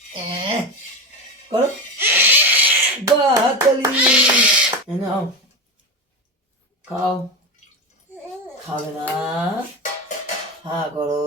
এহ, করো। বাহ নাও। খাও। খাবে না। হা করো।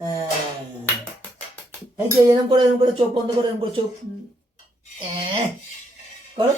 হ্যাঁ। এই যে এরকম করে এরকম করে চোখ বন্ধ করে এরকম করে চোখ। এহ, করো।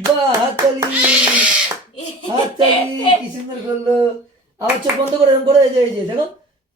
বাহ হাততালি কি সুন্দর করল। আবার চোখ বন্ধ করে এরকম করে এই যে দেখো।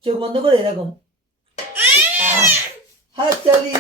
চোখ বন্ধ করে এরকম। হাততালি।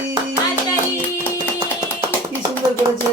কি সুন্দর করেছে।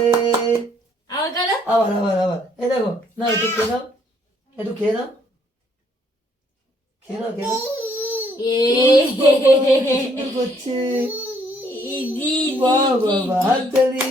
আবার আবার আবার এই দেখো না একটু খেয়ে নাও। একটু খেয়ে নাও। খেয়ে নাও খেয়ে নাও। করছে। বাহ হাততালি।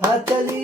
হাততালি।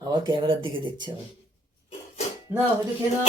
আবার ক্যামেরার দিকে দেখছে আবার। না একটু খেয়ে নাও।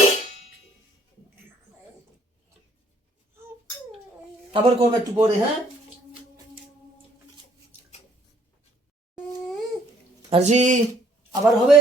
আবার করবে একটু পরে হ্যাঁ? আরজি আবার হবে?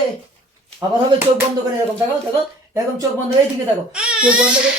আবার হবে, চোখ বন্ধ করে এরকম তাকাও তাকাও, এরকম চোখ বন্ধ এই দিকে তাকাও। চোখ বন্ধ করে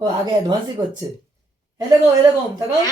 ও আগে অ্যাডভান্সই করছে। এই দেখো, এরকম তাকাও।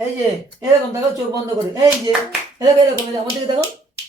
এই যে, এরকম দেখো চোখ বন্ধ করে। এই যে এরকম এরকম আমার দিকে দেখো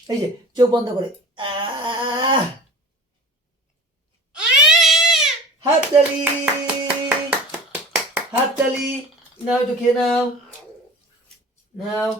এই যে, চোখ বন্ধ করে। হাত হাততালি হাততালি নাও একটু খেয়ে নাও নাও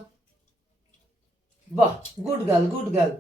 বাহ গুড গার্ল গুড গার্ল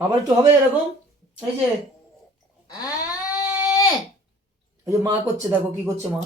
আবার একটু হবে এরকম? এই যে। এই যে মা করছে দেখো কি করছে মা।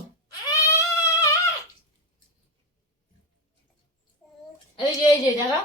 এই যে এই যে দেখো।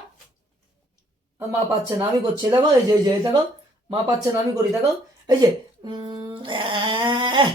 মা পাচ্ছে না আমি করছি দেখো এই যে এই যে দেখো। মা পাচ্ছে না আমি করি দেখো। এই যে আহ,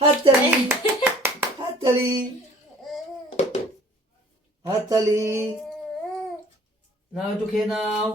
হাততালি। হাততালি। নাও একটু খেয়ে নাও।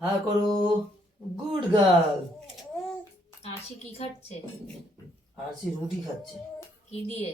হা করো। Good girl. আশি কি খাচ্ছে? আরসি রুটি খাচ্ছে। কি দিয়ে?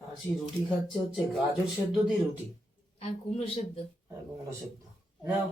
আরসি রুটি খাচ্ছে হচ্ছে গাজর সেদ্ধ দিয়ে রুটি। আর কুমড়ো সেদ্ধ? আর কুমড়ো সেদ্ধ। নাও।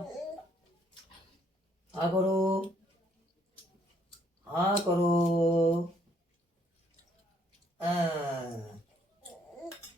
হা করো। হা করো।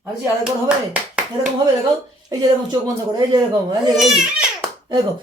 আর যে আরেকবার হবে এরকম হবে দেখো এই যে এরকম চোখ বন্ধ করে, এই যে এরকম, এই যে এরকম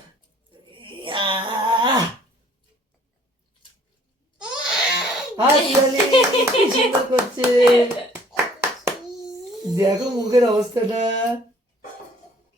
দেখো মুখের অবস্থাটা,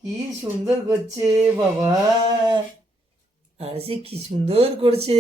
কি সুন্দর করছে বাবা। আর সে কি সুন্দর করছে।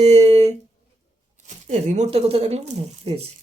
রিমোটটা কোথায় রাখলাম? পেয়েছি।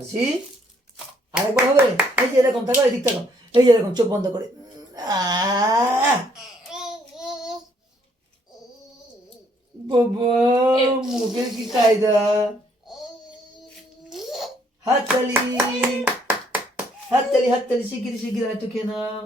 আরসি আরেকবার হবে। এই যে এরকম থাকো এই দিক থাকো এই যে এরকম, চোখ বন্ধ করে! বাবা, মুখের কি কায়দা? হাততালি হাততালি হাততালি শিগগিরি শিগগিরি একটু খেয়ে নাও।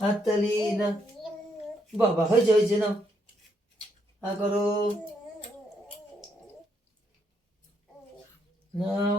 হাততালি না। বাবা, হয়েছে হয়েছে না হা করো। নাও।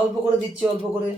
অল্প করে দিচ্ছি, অল্প করে।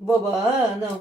বাবা, নাও।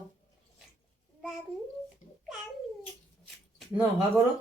নাও, হা করো।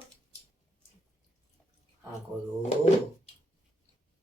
হা করো।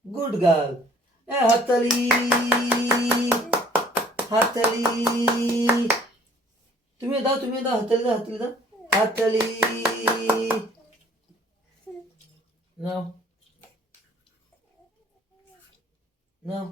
গুড গার্ল এ, হাততালি। হাততালি। তুমিও দাও তুমিও দাও, হাততালি দাও হাততালি দাও। হাততালি। নাও। নাও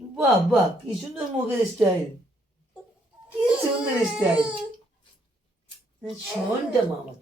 বাহ বাহ কি সুন্দর মুখের স্টাইল কি সুন্দর স্টাইল শোনটা মামা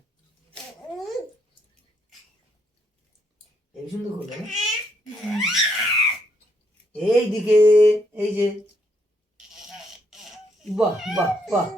এই সুন্দর করবে না এই এই যে বাহ বাহ বাহ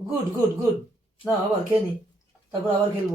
গুড গুড গুড না আবার খেয়ে নি। তারপর আবার খেলব।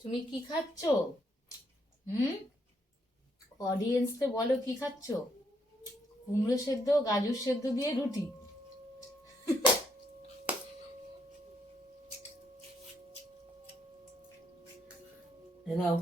তুমি কি খাচ্ছ? হুম? অডিয়েন্সকে বলো কি খাচ্ছ? কুমড়ো সেদ্ধ গাজর সেদ্ধ দিয়ে রুটি। নাও।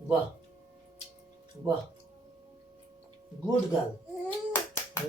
বাহ বাহ। গুড গার্ল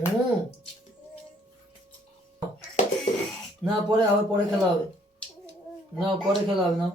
হুম। না, পরে আবার পরে খেলা হবে। না পরে খেলা হবে না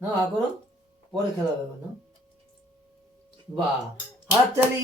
না আ করো, পরে খেলা হবে না বাহ, হাততালি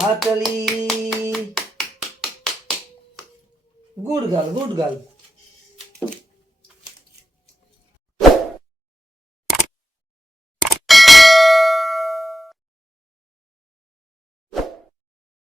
হাততালি। Good girl good girl.